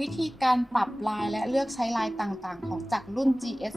วิธีการปรับลายและเลือกใช้ลายต่างๆ ของจากรุ่น GS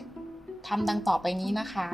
2007ทำดังต่อไปนี้นะคะ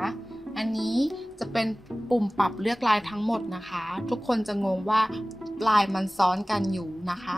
อันนี้จะเป็นปุ่มปรับเลือกลายทั้งหมดนะคะ ทุกคนจะงงว่าลายมันซ้อนกันอยู่นะคะ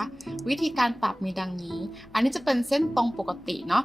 วิธีการปรับมีดังนี้ อันนี้จะเป็นเส้นตรงปกติเนาะ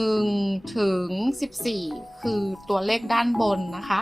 1ถึง 14 คือตัวเลขด้านบนนะคะ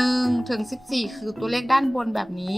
1ถึง14 คือตัวเลขด้านบนแบบนี้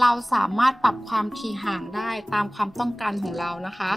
เราสามารถปรับความถี่ห่างได้ตามความต้องการของเรานะคะ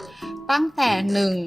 ตั้งแต่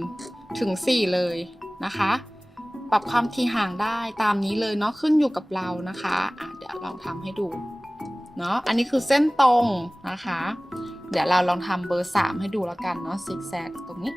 1 ถึง 4 เลยนะคะ ปรับความถี่ห่างได้ตามนี้เลยเนาะขึ้นอยู่กับเรานะคะะเดี๋ยวลองทำให้ดูเนาะอันนี้คือเส้นตรงนะคะ เดี๋ยวเราลองทำเบอร์ 3 ให้ดูแล้วกันเนาะซิกแซกตรงนี้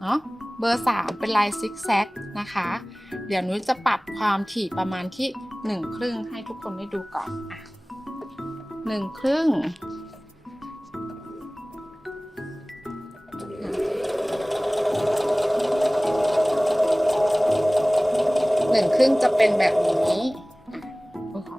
เนาะเบอร์ 3 เป็นลายซิกแซกนะคะ เดี๋ยวนุ้ยจะปรับความถี่ประมาณที่ 1ครึ่งให้ทุกคนได้ดูก่อนอะหนึ่งครึ่งหนึ่งครึ่งจะเป็นแบบนี้อะโอ้ยขอ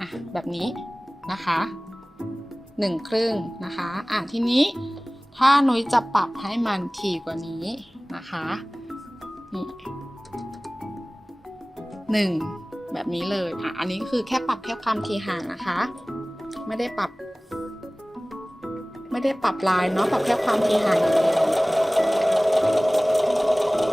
อะแบบนี้นะคะหนึ่งครึ่งนะคะอะทีนี้ถ้านุ้ยจะปรับให้มันถี่กว่านี้นะคะนี่ หนึ่งแบบนี้เลยอะอันนี้คือแค่ปรับแค่ความถี่ห่างนะคะ ไม่ได้ปรับ ไม่ได้ปรับลายเนาะปรับแค่ความถี่ห่างอย่างเดียว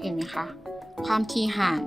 เห็นไหมคะ ความทีห่าง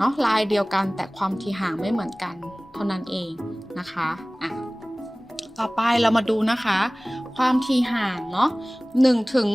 เนาะลายเดียวกันแต่ความทีห่างไม่เหมือนกัน เท่านั้นเองนะคะอะต่อไปเรามาดูนะคะ ความทีห่างเนาะ1ถึง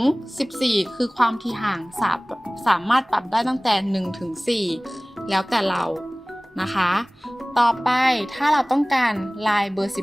14 คือความทีห่างสาสามารถปรับได้ตั้งแต่1ถึง4แล้วแต่เรานะคะ ต่อไปถ้าเราต้องการลายเบอร์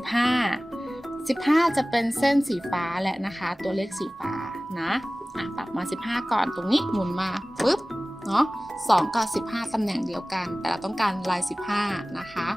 15 15 จะเป็นเส้นสีฟ้าแหละนะคะ ตัวเลขสีฟ้านะอะปรับมา 15 ก่อนตรงนี้หมุนมาปุ๊บ เนาะ2กับ 15 ตำแหน่งเดียวกัน แต่เราต้องการลาย 15 นะคะ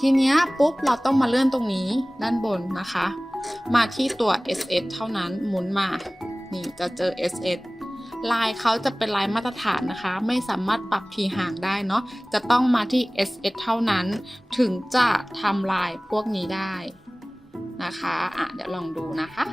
ทีเนี้ยปุ๊บเราต้องมาเลื่อนตรงนี้ด้านบนนะคะ มาที่ตัว SS เท่านั้นหมุนมา นี่จะเจอ SS ลายเขาจะเป็นลายมาตรฐานนะคะ ไม่สามารถปรับทีห่างได้เนาะจะต้องมาที่ SS เท่านั้น ถึงจะทำลายพวกนี้ได้นะคะ อะ เดี๋ยวลองดูนะคะ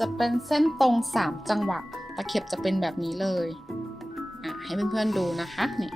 จะเป็นเส้นตรง 3 จังหวะ ตะเข็บจะเป็นแบบนี้เลย อะ ให้เพื่อนๆดูนะคะ นี่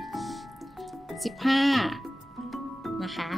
15นะคะ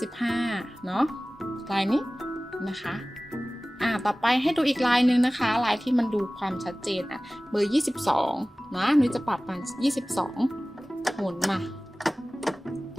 15เนาะ ลายนี้นะคะ อ่า ต่อไปให้ดูอีกลายหนึ่งนะคะ ลายที่มันดูความชัดเจนอะ เบอร์ 22 นะนุ้ยจะปรับมา22 หมุนมา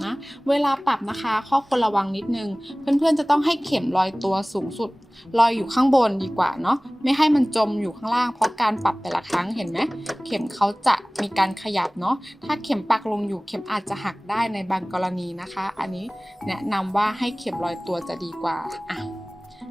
นะ เวลาปรับนะคะ ข้อควรระวังนิดนึง เพื่อนๆจะต้องให้เข็มลอยตัวสูงสุด ลอยอยู่ข้างบนดีกว่าเนาะไม่ให้มันจมอยู่ข้างล่าง เพราะการปรับแต่ละครั้งเห็นไหมเข็มเขาจะมีการขยับเนาะถ้าเข็มปักลงอยู่เข็มอาจจะหักได้ในบางกรณีนะคะ อันนี้แนะนำว่าให้เข็มลอยตัวจะดีกว่าอะ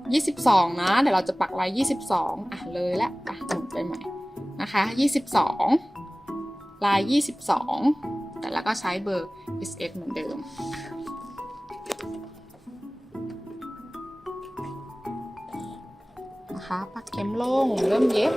22 นะ เดี๋ยวเราจะปักลาย22 อะเลยละอะหมุนไปใหม่นะคะ 22 ลาย 22 แต่แล้วก็ใช้เบอร์ SX เหมือนเดิม นะคะ ปักเข็มลง เริ่มเย็บ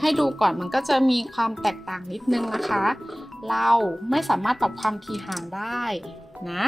ให้ดูก่อนมันก็จะมีความแตกต่างนิดนึงนะคะ เราไม่สามารถปรับความถี่ห่างได้นะ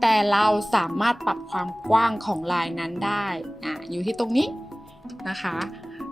แต่เราสามารถปรับความกว้างของลายนั้นได้อะอยู่ที่ตรงนี้นะคะ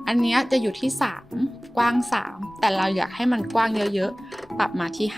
อันนี้จะอยู่ที่ 3 กว้าง 3 แต่เราอยากให้มันกว้างเยอะๆ ปรับมาที่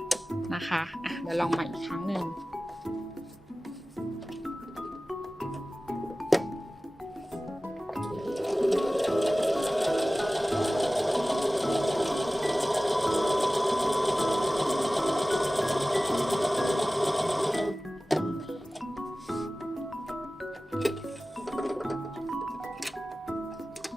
5 นะคะอะเดี๋ยวลองใหม่อีกครั้งหนึ่ง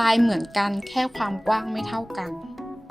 ลายเหมือนกันแค่ความกว้างไม่เท่ากัน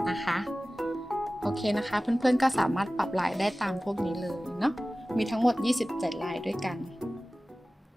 นะคะ โอเคนะคะ เพื่อนๆก็สามารถปรับลายได้ตามพวกนี้เลยเนาะมีทั้งหมด 27 ลายด้วยกัน